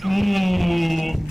Mm.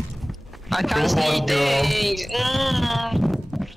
I can't Come see on, things. Mm.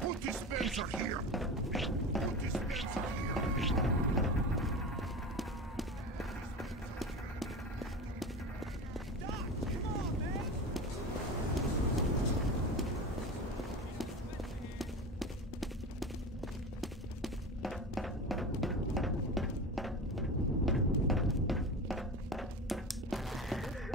Put dispenser here.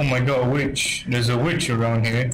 Oh my god, a witch. There's a witch around here.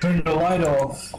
Turn the light off.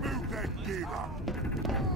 Move that gate up.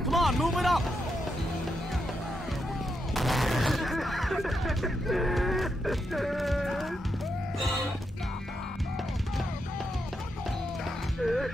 Come on, move it up! Come,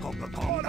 come, come,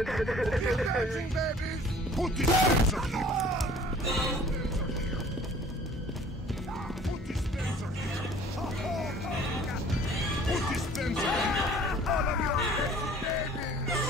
are We must do this! Put here! Put dispenser here! Put! All of you babies!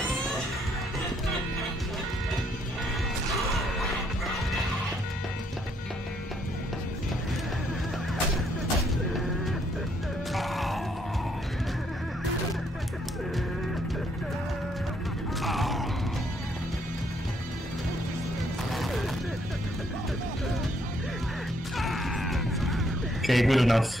Okay, good enough.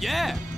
Yeah!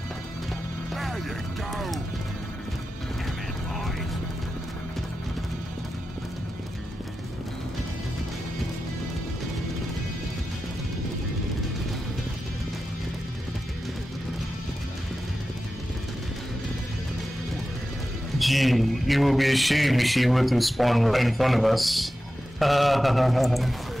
Gee, it would be a shame if she were to spawn right in front of us.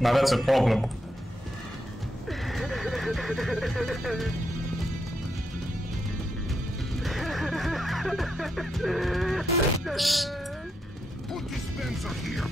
now that's a problem. Put dispenser here!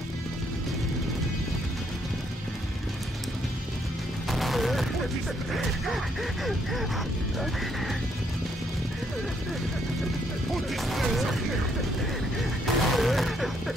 Put dispenser here!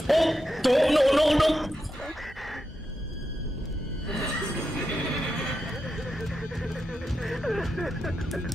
Oh! Don't! No! No! No!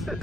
What?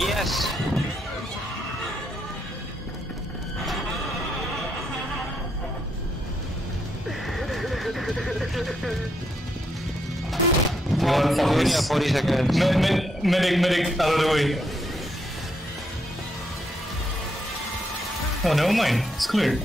Yes. Wanna fuck Only 40 seconds. Me- me- medic, medic, out of the way. Oh, never mind. It's clear.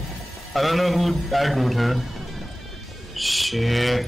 I don't know who aggroed her. Shit.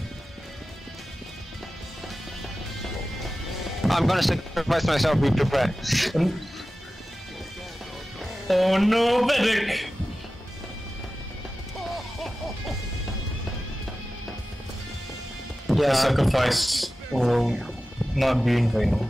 I'm gonna sacrifice myself, be prepared. Oh no, medic! The Yeah. sacrifice will not be in vain.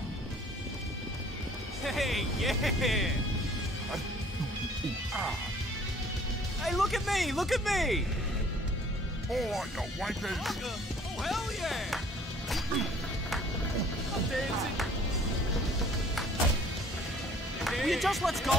Hey, yeah! Hey, look at me! Look at me! Oh, you wankers. Uh, oh, hell yeah! Will you just let's go?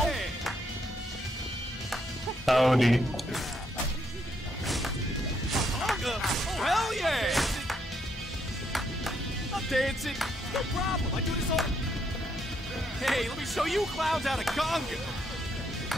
Howdy. Oh, hell yeah! I'm dancing. No problem. I do this all. Hey, let me show you clowns how to conga.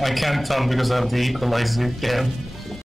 I can't tell because I have the equalizer. Damn.